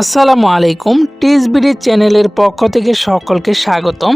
আসসালামু আলাইকুম টিসবিডি চ্যানেলের পক্ষ থেকে সকলকে স্বাগতম।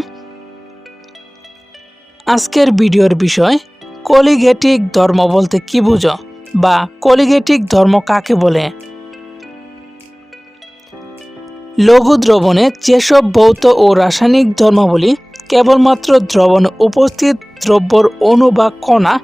আজকের ভিডিওর বিষয়, কলিগেটিক ধর্ম বলতে কি বুঝো বা কলিগেটিক ধর্ম কাকে বলে? লঘু দ্রবণে যেসব ভৌত ও রাসায়নিক ধর্মাবলী কেবলমাত্র দ্রবণে উপস্থিত দ্রব্যর অণু বা কণা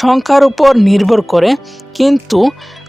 সংখ্যার উপর নির্ভর করে, কিন্তু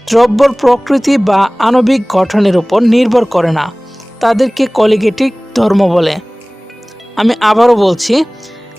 দ্রব্যর প্রকৃতি বা আণবিক গঠনের উপর নির্ভর করে না। তাদেরকে কলিগেটিক ধর্ম বলে। আমি আবারও বলছি,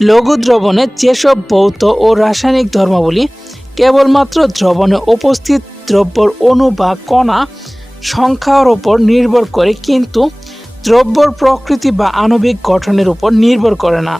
লঘু দ্রবণে যেসব ভৌত ও রাসায়নিক ধর্মাবলী কেবলমাত্র দ্রবণে উপস্থিত দ্রব্যর অণু বা কণা সংখ্যার উপর নির্ভর করে, কিন্তু দ্রব্যর প্রকৃতি বা আণবিক গঠনের উপর নির্ভর করে না।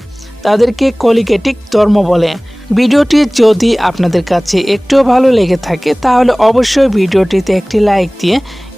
তাদেরকে কলিগেটিক ধর্ম বলে। ভিডিওটি যদি আপনাদের কাছে একটুও ভালো লেগে থাকে, তাহলে অবশ্যই ভিডিওটিতে একটি লাইক দিয়ে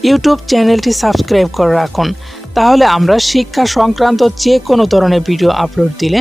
ইউটিউব চ্যানেলটি সাবস্ক্রাইব করে রাখুন। তাহলে আমরা শিক্ষা সংক্রান্ত যে কোনো ধরনের ভিডিও আপলোড দিলে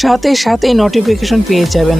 সাথে সাথেই নোটিফিকেশন পেয়ে যাবেন।